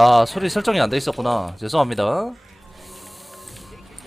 아 소리 설정이 안 돼 있었구나. 죄송합니다.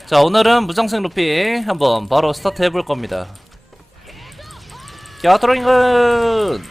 자 오늘은 무장생 루피 한번 바로 스타트 해볼 겁니다. 야트로잉은!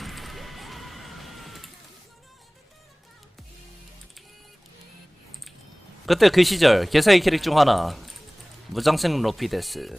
그때 그 시절 개사기 캐릭 중 하나 무장생 루피 데스.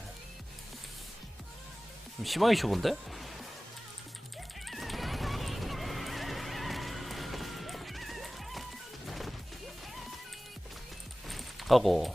좀 심하게 좁은데? 하고.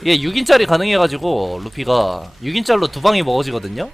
이게 6인짜리 가능해가지고 루피가 6인짜리로 두 방이 먹어지거든요?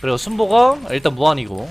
그리고 순보가 일단 무한이고.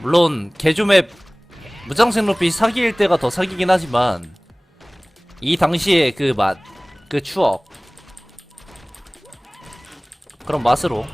물론 개조맵 무장생 루피 사기일 때가 더 사기긴 하지만 이 당시의 그 맛, 그 추억. 그런 맛으로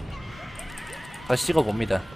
다시 찍어봅니다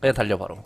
그냥 달려 바로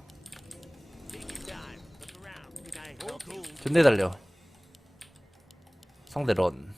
존내 달려 상대 런.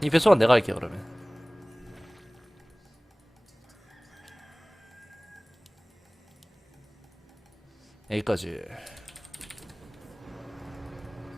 이 배수관 내가 할게 그러면. 여기까지.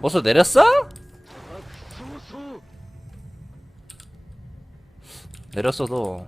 벌써 내렸어? 내렸어도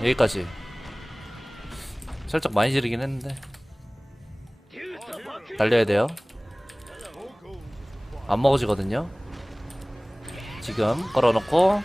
여기까지. 살짝 많이 지르긴 했는데 달려야 돼요. 안 먹어지거든요. 지금 걸어놓고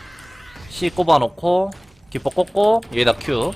C 꼽아놓고 기포 꽂고 여기다 Q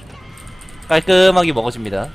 깔끔하게 먹어집니다.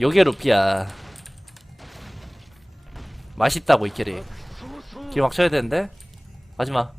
요게 루피야. 맛있다고 이 캐릭. 길 막 쳐야 되는데 하지마.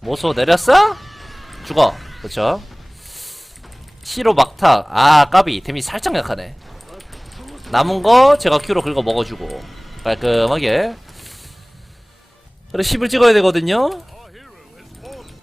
모소 내렸어? 죽어. 그쵸? C로 막타. 아 까비. 데미 살짝 약하네. 남은 거 제가 Q로 긁어 먹어주고. 깔끔하게. 그래 10을 찍어야 되거든요.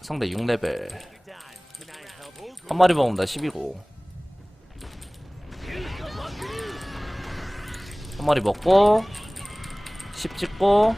상대 6레벨. 한 마리 나 10이고. 한 마리 먹고 10 찍고.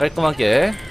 깔끔하게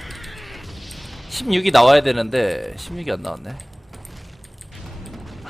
16이 나와야 되는데 16이 안 나왔네.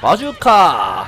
마주카!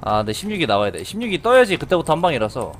아 근데 16이 나와야 돼. 16이 떠야지 그때부터 한 방이라서.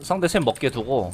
상대 샘 먹게 두고.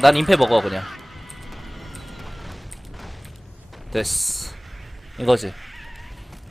난 임페 먹어 그냥. 됐어. 이거지.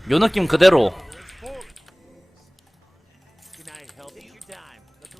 요 느낌 그대로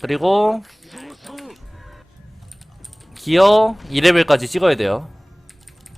그리고 기어 2레벨까지 찍어야 돼요.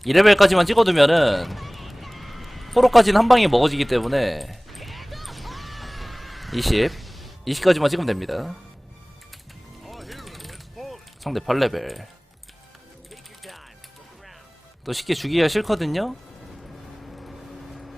2레벨까지만 찍어두면은 포로까지는 한 방에 먹어지기 때문에 20 20까지만 찍으면 됩니다. 상대 8레벨. 또 쉽게 죽이기가 싫거든요?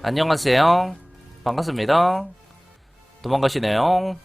안녕하세요. 반갑습니다. 도망가시네요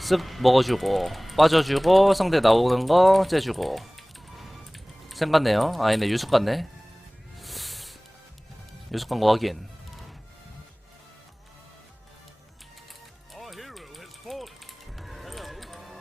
쓱 먹어주고 빠져주고 상대 나오는 거 째주고. 생갔네요. 아니네. 유숙 같네. 유숙 간거 확인.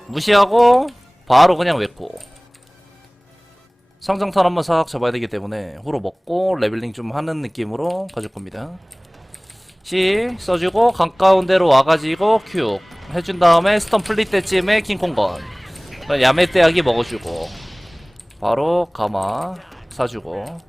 무시하고 바로 그냥 웹고. 상장탄 한번 싹 잡아야 되기 때문에 호로 먹고 레벨링 좀 하는 느낌으로 가질 겁니다. C 써주고 가까운 데로 와가지고 Q 해준 다음에 스턴 플릿 때쯤에 킹콩건. 야매 떼약이 먹어주고. 바로 가마 사주고.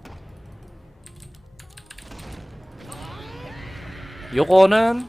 요거는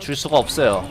줄 수가 없어요.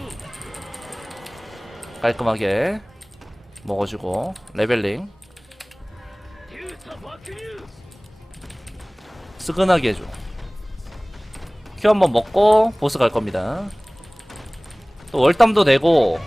깔끔하게 먹어주고. 레벨링. 스근하게 해줘 큐 한번 먹고 보스 갈 겁니다. 또 월담도 내고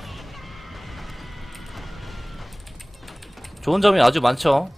좋은 점이 아주 많죠.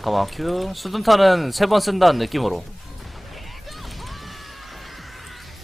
가만 큐. 수둔타는 세 번 쓴다는 느낌으로.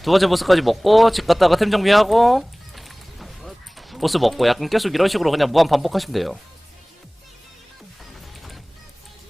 두 번째 보스까지 먹고 집 갔다가 템 정비하고 보스 먹고 약간 계속 이런 식으로 그냥 무한 반복하시면 돼요.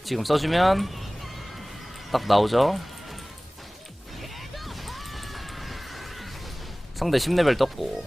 지금 써주면 딱 나오죠? 상대 10레벨 떴고.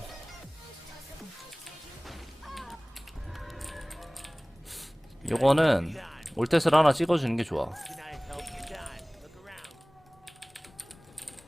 요거는 올댓을 하나 찍어주는 게 좋아.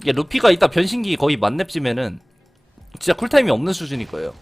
이게 루피가 이따 변신기 거의 만렙 쯤에는 진짜 쿨타임이 없는 수준일 거예요.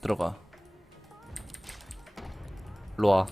들어가. 로아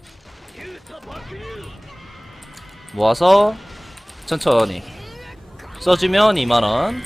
모아서 천천히 써주면 2만원.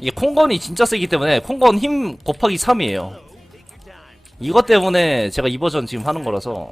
이게 콩건이 진짜 세기 때문에 콩건 힘 곱하기 3이에요. 이것 때문에 제가 이 버전 지금 하는 거라서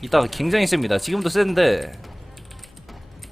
이따가 굉장히 셉니다. 지금도 센데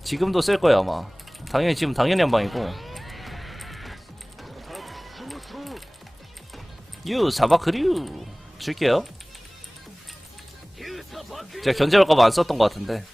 지금도 쓸 거야 아마. 당연히 지금 당연히 한 방이고. 유 사바크류 줄게요 제가 견제할까봐 안 썼던 것 같은데.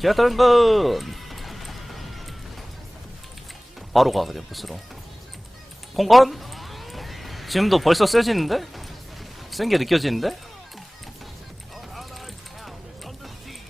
기다린 건 바로 가 그냥 보스로. 콩건 지금도 벌써 세지는데? 센 게 느껴지는데?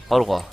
바로 가.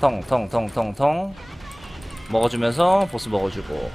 텅 텅 텅 텅 텅. 먹어주면서 보스 먹어주고.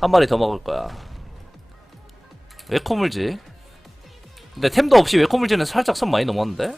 한 마리 더 먹을 거야 왜 코물지? 근데 템도 없이 왜 코물지는 살짝 선 많이 넘었는데?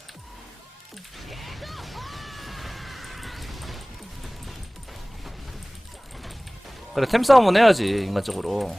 그래 템 싸움은 해야지 인간적으로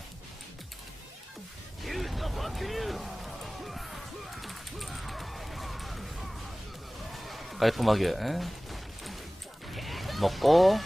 깔끔하게 에? 먹고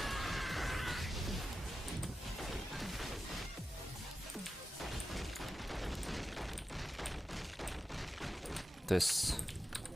됐어.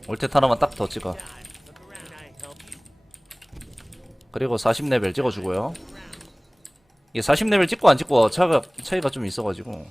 올댓 하나만 딱 더 찍어. 그리고 40레벨 찍어주고요. 이게 40레벨 찍고 안 찍고 차가, 차이가 좀 있어가지고.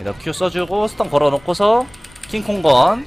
이다 큐 써주고 스턴 걸어놓고서 킹콩건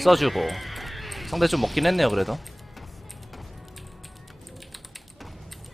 써주고. 상대 좀 먹긴 했네요 그래도.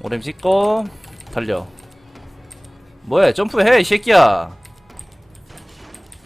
오렘 찍고 달려 뭐해? 점프해 이 새끼야.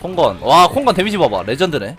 콩건. 와 콩건 데미지 봐봐. 레전드네.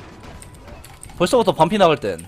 벌써부터 반피 나갈 땐.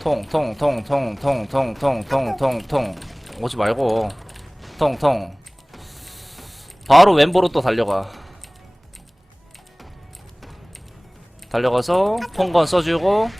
통 통 통 통 통 통 통 통통 오지 말고. 통통. 바로 왼보로 또 달려가. 달려가서 콩건 써주고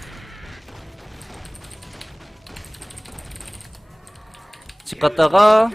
집 갔다가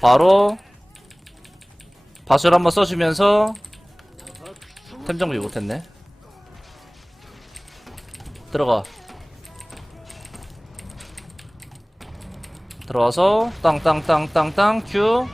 바로 바술 한번 써주면서 템 정비 못했네. 들어가. 들어와서 땅땅땅땅땅 큐.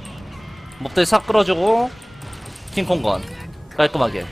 목대 싹 끌어주고 킹콩건. 깔끔하게.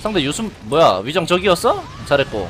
상대 유순 뭐야? 위정 저기였어? 잘했고.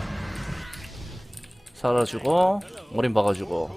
살아주고 오린 박아주고.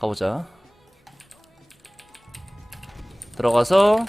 가보자. 들어가서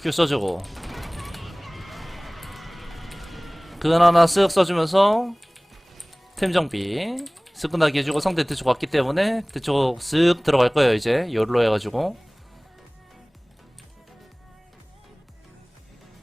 큐 써주고. 근 하나 쓱 써주면서 템 정비. 스근하게 해주고 상대 대쪽 왔기 때문에 대쪽 쓱 들어갈 거예요 이제. 열로 해가지고.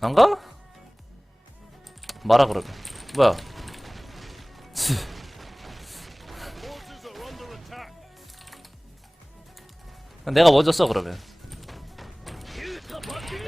안 가? 말아 그러면. 뭐야? 치. 내가 먼저 써 그러면.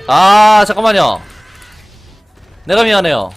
아 잠깐만요. 내가 미안해요.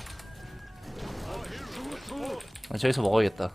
아, 저기서 먹어야겠다.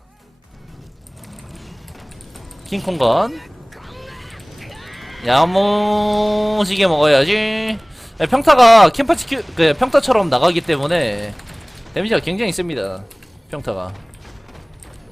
킹콩건. 야무지게 먹어야지. 네, 평타가 캠파치 큐, 그 평타처럼 나가기 때문에 데미지가 굉장히 셉니다 평타가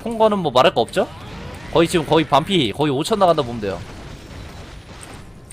콩거는 뭐 말할 거 없죠? 거의 지금 거의 반피 거의 5천 나간다 보면 돼요.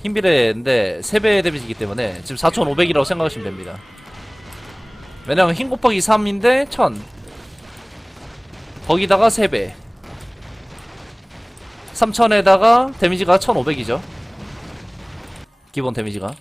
힘비례인데 3배 데미지이기 때문에 지금 4,500이라고 생각하시면 됩니다. 왜냐면 힘 곱하기 3인데 1000 거기다가 3배. 3000에다가 데미지가 1500이죠. 기본 데미지가.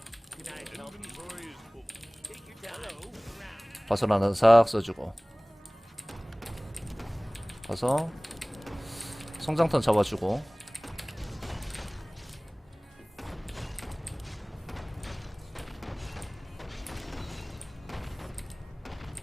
바선 하나 싹 써주고 가서 성장턴 잡아주고.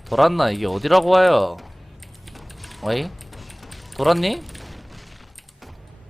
돌았나? 이게 어디라고 와요? 어이? 돌았니?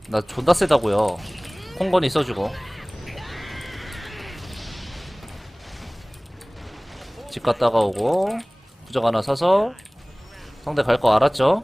나 존나 세다고요. 콩건이 써주고. 집 갔다가 오고 부적 하나 사서 상대 갈 거 알았죠?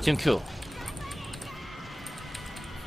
지금 큐.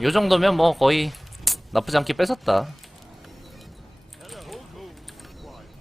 요 정도면 뭐 거의 나쁘지 않게 뺏었다.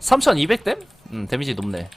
3200댐? 음, 데미지 높네.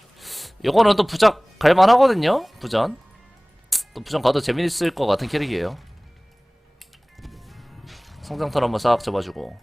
요거는 또 부작 갈만 하거든요? 부전. 또 부전 가도 재밌을 것 같은 캐릭이에요. 성장털 한번 싹 잡아주고.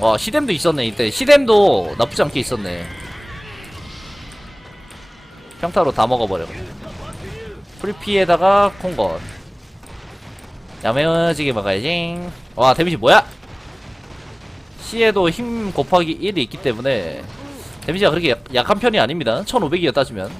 와, 시뎀도 있었네, 이때. 시뎀도 나쁘지 않게 있었네. 평타로 다 먹어버려. 프리피에다가 콩건. 야매어지게 막아야지. 와, 데미지 뭐야? C에도 힘 곱하기 1이 있기 때문에 데미지가 그렇게 약, 약한 편이 아닙니다. 1500이요 따지면.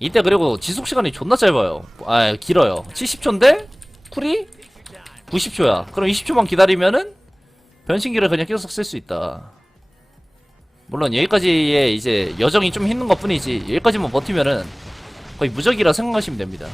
이때 그리고 지속시간이 존나 짧아요. 아, 길어요. 70초인데? 쿨이 90초야. 그럼 20초만 기다리면은 변신기를 그냥 계속 쓸 수 있다. 물론 여기까지의 이제 여정이 좀 힘든 것 뿐이지 여기까지만 버티면은 거의 무적이라 생각하시면 됩니다.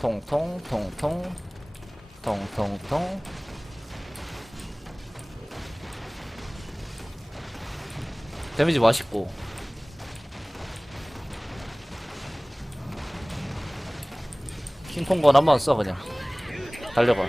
통통 통통. 통통통. 데미지 맛있고. 킹콩건 한번 써 그냥. 달려가.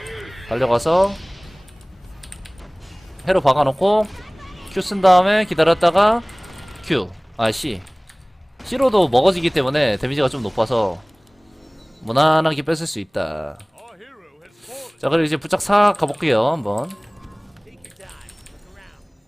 달려가서 해로 박아놓고 Q 쓴 다음에 기다렸다가 Q 아 C. C로도 먹어지기 때문에 데미지가 좀 높아서 무난하게 뺏을 수 있다. 자 그리고 이제 부착 싹 가볼게요 한번.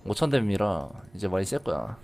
5000댐이라 이제 많이 셀 거야.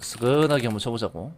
스근하게 한번 쳐보자고.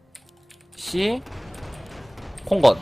C 콩건.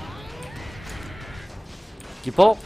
기폭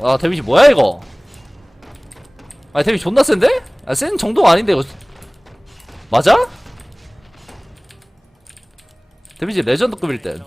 아 데미지 뭐야 이거 아 데미지 존나 센데? 아 센 정도가 아닌데 이거 맞아? 데미지 레전드급일 땐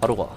바로 가.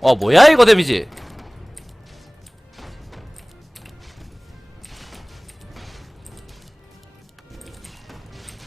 와 뭐야 이거 데미지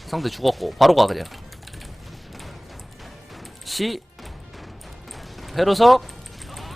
상대 죽었고 바로 가 그냥 시 회로석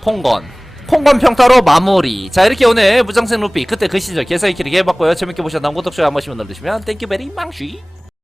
콩건. 콩건 평타로 마무리. 자 이렇게 오늘 무장생 루피 그때 그 시절 개사이 키를 해봤고요. 재밌게 보셨다면 구독 좋아요 한 번씩 눌러주시면 땡큐 베리 망쉬